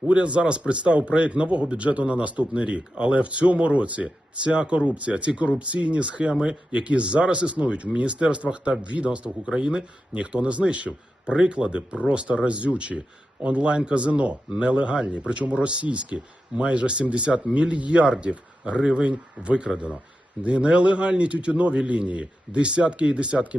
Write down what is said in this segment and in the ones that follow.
Уряд зараз представив проект нового бюджету на наступний рік, але в цьому році ця корупція, ці корупційні схеми, які зараз існують в міністерствах та відомствах України, ніхто не знищив. Приклади просто разючі. Онлайн казино нелегальні, причому російські, майже 70 мільярдів гривень викрадено. Не- Нелегальні тютюнові лінії, десятки і десятки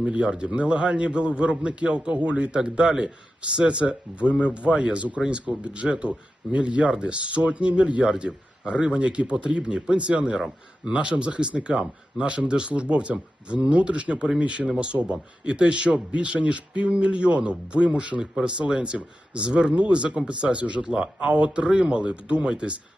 мільярдів, нелегальні виробники алкоголю і так далі. Все це вимиває з українського бюджету мільярди, сотні мільярдів гривень, які потрібні пенсіонерам, нашим захисникам, нашим держслужбовцям, внутрішньо переміщеним особам, і те, що більше ніж півмільйону вимушених переселенців звернулись за компенсацію житла, а отримали, вдумайтесь,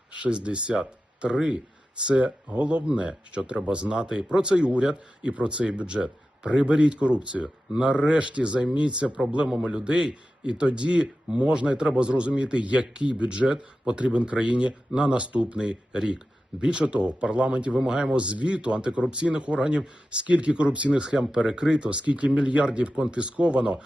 63. Це головне, що треба знати і про цей уряд і про цей бюджет. Приберіть корупцію. Нарешті займіться проблемами людей, і тоді можна і треба зрозуміти, який бюджет потрібен країні на наступний рік. Більше того, в парламенті вимагаємо звіту антикорупційних органів, скільки корупційних схем перекрито, скільки мільярдів конфісковано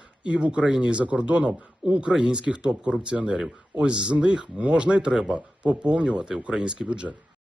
і в Україні, і за кордоном у українських топ-корупціонерів. Ось з них можна і треба поповнювати український бюджет.